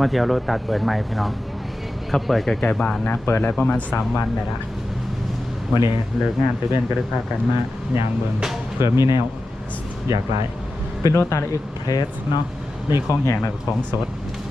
มาเที่ยวโรตัสเปิดใหม่พี่น้องเขาเปิดไกลๆบานนะ เปิดอะไรประมาณ3วันแต่ละวันนี้เลิกงานไปเว้นก็ได้พากันมายางเมืองเผื่อมีแนวอยากไลเป็นโรตัสเอ็กเพรสเนาะมีของแห้งแล้วก็ของสด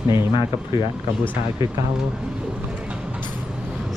นี่มากับเพื่อนกับบูซาคือเก้า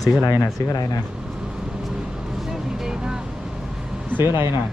ซื้ออะไรนะซื้ออะไรนะซื้ออะไรนะ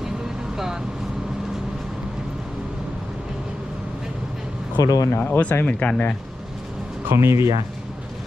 ไม่ดูดูก่อน โคโรนเหรอโอ้ไซส์เหมือนกันเลย ของนีเวีย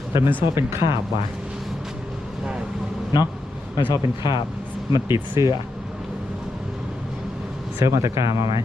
แต่มันชอบเป็นคราบว่ะใช่เนาะมันชอบเป็นคราบ มันติดเสื้อ เซิร์ฟอัตกร้ามาไหม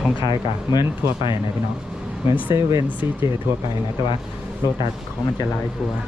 ของคล้ายกะเหมือนทัวร์ไปนะพี่น้องเหมือนเซเว่นซีเจทัวร์ไปนะ แต่ว่าโลตัสของมันจะลายทัวร์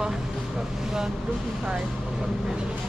เออไม่ต้องเลยพอว่าดูที่ไทย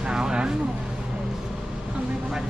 หนาวนะทำไมมัน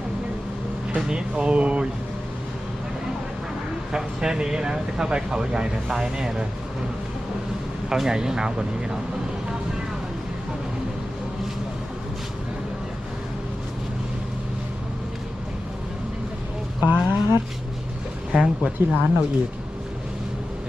แค่นี้โอ้ยแค่แค่นี้นะจะเข้าไปเขาใหญ่เนี่ยตายแน่เลย เขาใหญ่ยิ่งหนาวกว่านี้พี่น้องป๊าดแพงกว่าที่ร้านเราอีก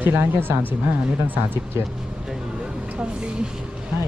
ที่ร้านแค่สามสิบห้านี่ตั้งสามสิบเจ็ดได้ดีเลยของดีใช่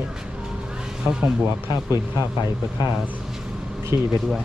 เขาคงบวกค่าปืนค่าไฟเพื่อค่าที่ไปด้วย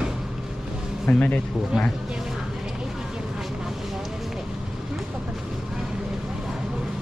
มันไม่ได้ถูกนะ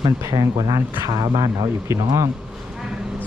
มันแพงกว่าร้านค้าบ้านเราอีกพี่น้อง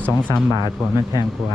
สองสามบาทพวมันแพงกว่า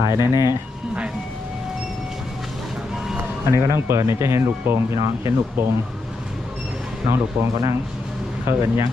ตายแน่ใช่อันนี้ก็ต้องเปิดเนี่ยจะเห็นลูกโป่งพี่น้อง เห็นลูกโป่งน้องลูกโป่งเขานั่งเขาเอินยัง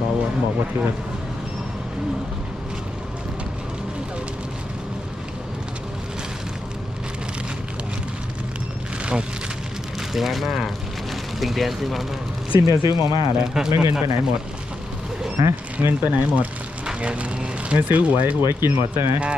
บอกว่าบอกว่าเธอซื้อมาม่าปิงเดียนซื้อมาม่าสิ้นเดือนซื้อมาม่าแล้วแล้วเงินไปไหนหมดฮะเงินไปไหนหมด เงินเงินซื้อหวยหวยกินหมดใช่ไหมใช่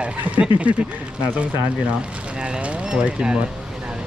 น่าสงสารพี่น้อง ไม่น่าเลยโอ้ยกินหมด ไม่น่าเลย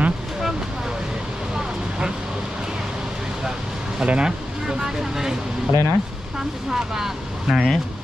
ฮะ อะไรนะ อะไรนะ สามสิบห้าบาทไหน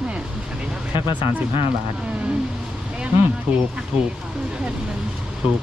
เนี่ยอันนี้แพ็คละสามสิบห้าบาทเอออืมถูกถูกคือแค่หนึ่งถูก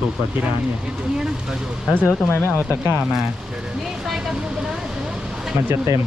ถูกกว่าที่ร้านเนี่ยเนี่ยนะเราอยู่แล้วเสือทำไมไม่เอาตะกร้ามา นี่ใส่กับมือไปเลยเออมันจะเต็ม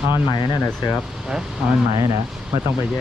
เอาอันใหม่เนี่ยนะเสือฮะเอาอันใหม่นะไม่ต้องไปแย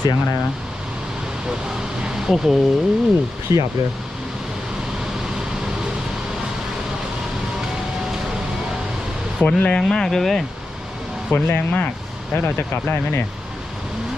เสียงอะไรวะโอ้โหเพียบเลยฝนแรงมากเลยเว้ยฝนแรงมาก แล้วเราจะกลับได้ไหมเนี่ย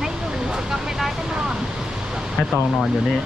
ไม่รู้กำไม่ได้ก็นอน ให้ตองนอนอยู่นี่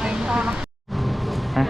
ไปต่อฮะ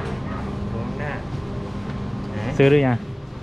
ตรงหน้าไหนซื้อหรือยัง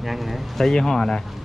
ยังไหนใช้ยี่ห้ออะไรอืมไม่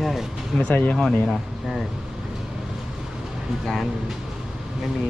ใช่ไม่ใช่ยี่ห้อนี้นะใช่อีกร้านหนึ่งไม่มี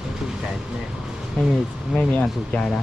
ไม่ถูกใจแน่ไม่มีไม่มีอันถูกใจนะ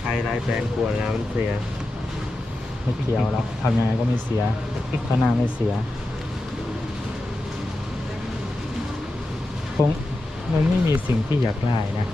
ใครไลายแปลงกวนแล้วมันเสียไม่เกี่ยวแล้วทำยังไงก็ไม่เสียถ้าหน้าไม่เสียคงมันไม่มีสิ่งที่อยากได้นะ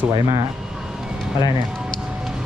สวยมากอะไรเนี่ย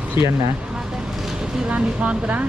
เทียนนะ มาเต้นที่ร้านนิพรก็ได้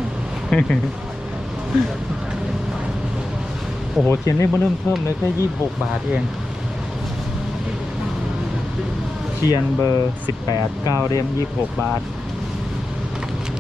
โอ้โห เทียนนี่มันเริ่มเพิ่มเลยแค่ยี่หกบาทเอง เทียนเบอร์สิบแปดเก้าเรียมยี่หกบาท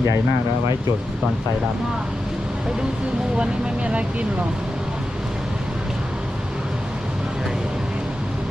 ใหญ่มากแล้วไว้จดตอนใส่ดไปดูซื้อบูวันนี้ไม่มีอะไรกินหรอก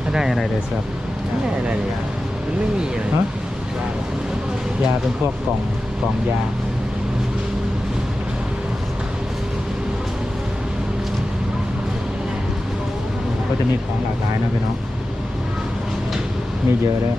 ำไม่ได้อะไรเลยครับ ไม่ได้อะไรเลยอะมัน ไม่มีอะไรฮะว่างยาเป็นพวกกล่องกล่องยา ก็จะมีของหลากหลายนะพี่น้องมีเยอะเลยม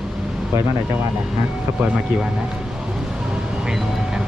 เปิดมาไหนจะวันนะฮะเขาเปิดมากี่วันนะไม่รู้เหมือนกัน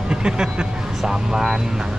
สามวันนะ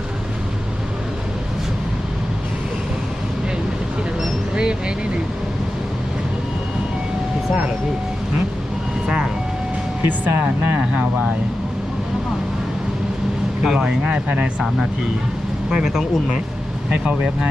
เออมันจะกินอะไรเรียบไอ้นี่เนี่ยพิซซ่าเหรอพี่ พิซซ่าหน้าฮาวาย อร่อยง่ายภายใน 3 นาที ไม่ไม่ต้องอุ่นไหม ให้เขาเวฟให้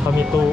เขามีตู้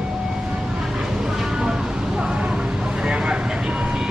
แสดงว่าแค่นี้ที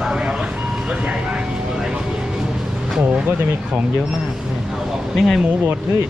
ตาไม่เอารถรถใหญ่มากี่อะไรมาพี่โอ้โหก็จะมีของเยอะมากเนี่ยนี่ไงหมูบดเฮ้ย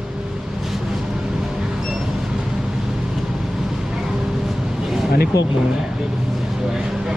อันนี้พวกหมู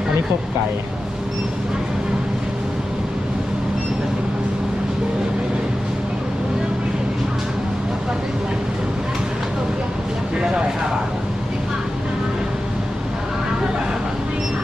อันนี้พวกไก่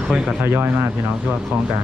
คนกับทยอยมากพี่น้องที่ว่าของกะ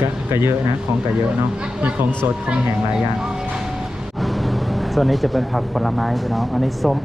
กะกะเยอะนะของกะเยอะเนาะมีของสดของแห้งหลายอย่างส่วนนี้จะเป็นผักผลไม้พี่น้องอันนี้ส้ม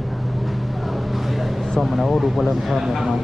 ส้มมันะโอ้ดูว่าเริ่มเพิ่มเลยพี่น้อง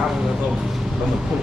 มือเท้ามือตรงปลาหมึกพุ่ง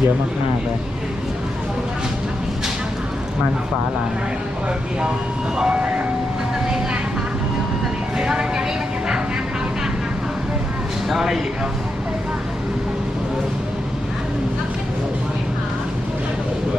เยอะมากๆเลย มันฟ้าลานแล้วอะไรอีกครับ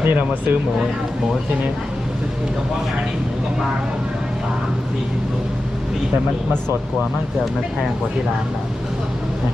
นี่เรามาซื้อหมูหมูที่นี่ เฉพาะงานนี้หมูกับปลาสามสี่สิบโลสี่แต่มันมันสดกว่ามากแต่มันแพงกว่าที่ร้านนะเนี่ย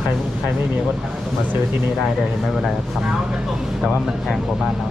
ใครใครไม่มีก็มาซื้อที่นี่ได้เลยเห็นไหมเวลาทำแต่ว่ามันแพงกว่าบ้านเรา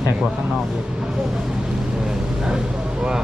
แพงกว่าข้างนอกอีกเออเพราะว่า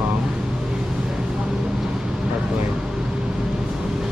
ของมาตัว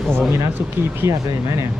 โอ้โหมีน้ำซุกี้เพียบเลยเห็นไหมเนี่ย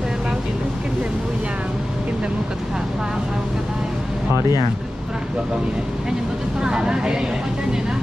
แต่เรากินกินแต่หมูยาง กินแต่หมูกระทะฟาร์มเราก็ได้ พอได้ยังตัวตรงนี้ให้ยังก็จะตายนะเดี๋ยวก็จะเนี่ยนะ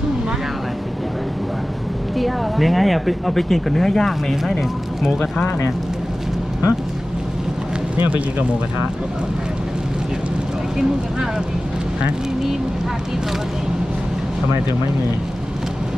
ซุ่มมาย่างอะไรเป็นย่างอะไรดีกว่าเดียวนี่ไงเอาไปเอาไปกินกับเนื้อย่างเนี่ยเห็นไหมเนี่ยหมูกระทะเนี่ยฮะนี่เอาไปกินกับหมูกระทะกินหมูกระทะหรอฮะนี่นี่หมูกระทะกินเหรอวันนี้ทำไมถึงไม่มี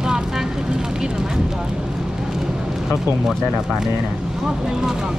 ตอนสร้างขึ้นมากินหรือไม่ก่อนเขาคงหมดได้แล้วป่านนี้เนี่ยครบไม่หมดหรอก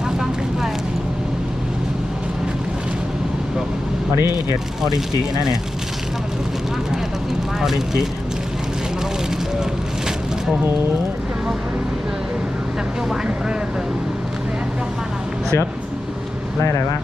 ถ้าต้องขึ้นไป ก็ อันนี้เห็ดออรินจินะเนี่ยถ้ามันทุกข์มากเนี่ยออรินจิโอ้โหเลยจับเกี่ยวหวานเปรี้ยวเลยแล้วจ้องมาหลังเสือบไล่อะไรวะ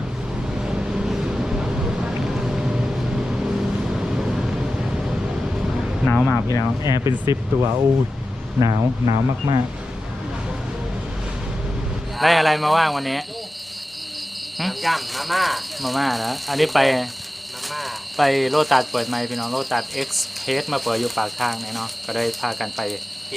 หนาวมากพี่น้องแอร์เป็นซิปตัวอู้หนาวหนาวมากๆ ได้อะไรมาว่างวันนี้ น้ำจ้ำมาม่ามาม่าแล้วอันนี้ไปมาม่าไปโลตัดเปิดไมค์พี่น้องโลตัดเอ็กซ์เพสมาเปิดอยู่ปากทางเนี่ยเนาะก็ได้พากันไป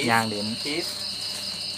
ย่างดินชีส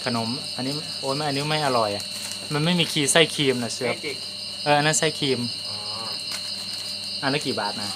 ขนม อันนี้โอ้ยไม่อันนี้ไม่อร่อยอะมันไม่มีคีไส้ครีมนะเมเสือบจิกเอออันนั้นไส้ครีมอ๋ออันละกี่บาทนะ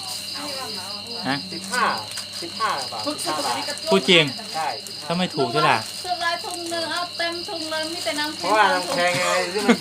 ฮะสิบห้าสิบห้าบาทสิบห้าบาทพูดจริงใช่ถ้าไม่ถูกเท่าไหร่ซื้อลายถุงหนึ่งเอาเต็มถุงเลยมีแต่น้ำเพแข็งราะว่าน้ำแข็งไงที่มัน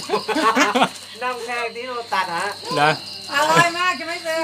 น้ำแข็งที่เราตัดฮะนะ อร่อยมากจะไม่เจอ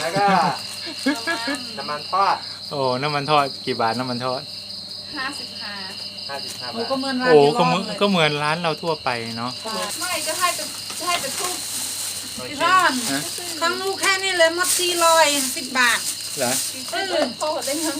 แล้วก็น้ำมันทอดโอ้น้ำมันทอดกี่บาทน้ำมันทอด ห้าสิบห้าห้าสิบห้าโอ้บาทก็เหมือนร้านโอ้ที่ก็ร้เหอมือนนเลยก็เหมือนร้านเราทั่วไปเนาะ ไม่จะให้เป็นจะให้เป็นทุกพี่ร่อนฮะ ข้างลูกแค่นี้เลยหมดสี่ร้อยสิบบาท เหรอเออพอได้ยัง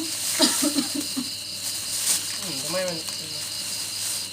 อืมทำไมมัน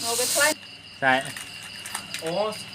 เอาไปคล้ายใช่โอ้มันจะ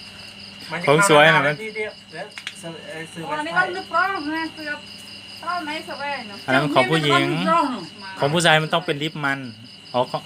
ของสวยนะมัน ที่เดียวแล้วซื้อเอ่อซื้ออัมานนี้ใส่ก็นึกร้องนะเสือร้องไหนสบายเนาะอันนั้นของผู้หญิงร้องของผู้ชายมันต้องเป็นลิปมันอ๋อของ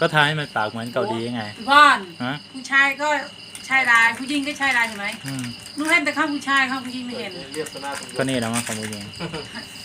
ก็ทาให้มันปากเหมือนเกาหลีไงบ้านฮะผู้ชายก็ใช้ได้ผู้หญิงก็ใช้ได้ใช่ไหมอืมหนูเห็นแต่ข้างผู้ชายข้างผู้หญิงไม่เห็น เรียบสนาตรงก็นี่แหละมั้งของผู้หญิง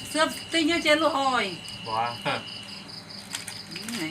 เสื้อตีเยอะเจลูกอ้อยบอกว่า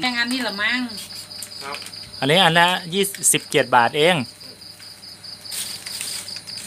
อย่างอันนี้เหรอมั้งครับอันนี้อันละยี่สิบเจ็ดบาทเอง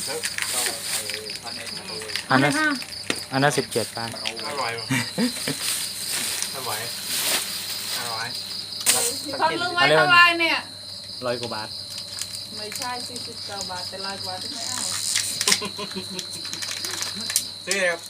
แล้วก็ไอ้พันในทะเล อันละค่ะอันละสิบเจ็ดบาทอร่อยว่ะอร่อยอร่อยความลืมไว้เท่าไรเนี่ยร้อยกว่าบาทบไม่ใช่สี่สิบเก้าบาทแต่ลายกว่าที่ไม่เอาซื้อเลยครับ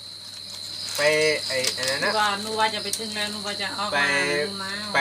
ไปไอ้ไอ้นั่นนูนะว่านูว่าจะไปถึงแล้วนูว่าจะออกไปมาดูมาไป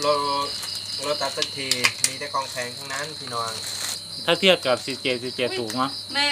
โรโรตัสสักทีมีแต่กองแพงทั้งนั้นพี่น้องถ้าเทียบกับ CJ CJ ถูกมั้ยแม่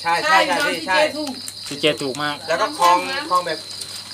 ใช่ใช่ใช่ตอนพี่ที่ใช่ เจถูก CJ ถูกมาก แล้วก็คลองคลองแบบ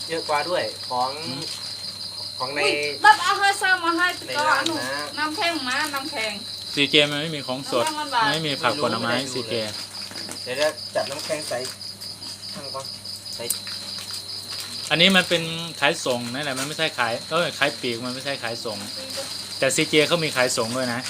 เยอะกว่าด้วยของของในอุ้ยตัดเอาให้ซ้ำมาให้ตะกร้อในร้านหนูนะ น้ำแข็งมาน้ำแข็ง CJ มันไม่มีของสด น้ำมันหวาน ไม่มีผักผลไม้ CJ เดี๋ยวจะจัดน้ำแข็งใส่ข้างก่อนใส่อันนี้มันเป็นขายส่งนั่นแหละมันไม่ใช่ขายเออขายปลีกมันไม่ใช่ขายส่ง แต่ CJ เขามีขายส่งด้วยนะ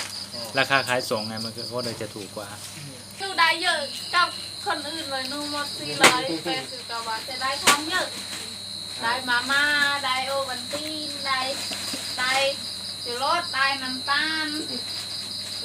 ราคาขายส่งไงมันก็เลยจะถูกกว่า คือได้เยอะกับ คนอื่นเลยหนูหมดสี่ร้อยแปดสิบเก้าบาทจะได้ของเยอะได้มาม่าได้โอวันตีนได้ได้จิโรสได้น้ำตาล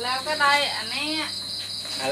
แล้วก็ได้อันนี้อะ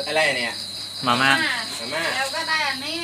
อะไรเนี่ยมาม่ามาม่าแล้วก็ได้อันนี้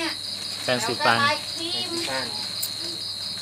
แปรงสีฟันแล้วก็ได้ครีมท่าน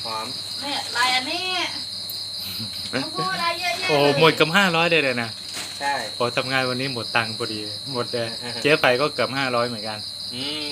หอมเนี่ยได้อันนี้โอ้โหได้เยอะแยะโอ้เลยหมดกับห้าร้อยได้เลยนะใช่พอทำงานวันนี้หมดตังค์พอดี หมดเลยเจ๊ไฟก็เกือบห้าร้อยเหมือนกัน อืม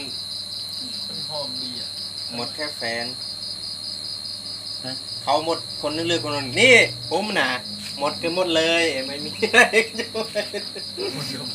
หมดแค่แฟนฮะเขาหมดคนนึงเลือกคนนึงนี่ผมน่ะหมดกันหมดเลยไม่มีอะไรจะ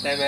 ใช่ไหม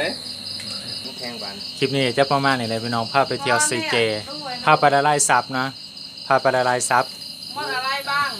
น้ำแข็งหวานคลิปนี้จะประมาณไหนเลยพี่น้องพาไปเที่ยว CJ ด้วยนะพาไปละลายซับนะพาไปละลายซับหมดอะไรบ้าง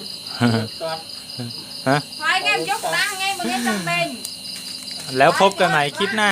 ฮะพายแง่ยกตังไงมึงให้จำเป็นแล้วพบกันใหม่คลิปหน้า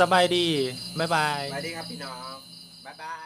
สบายดี บ๊ายบาย สวัสดีครับพี่น้อง บ๊ายบาย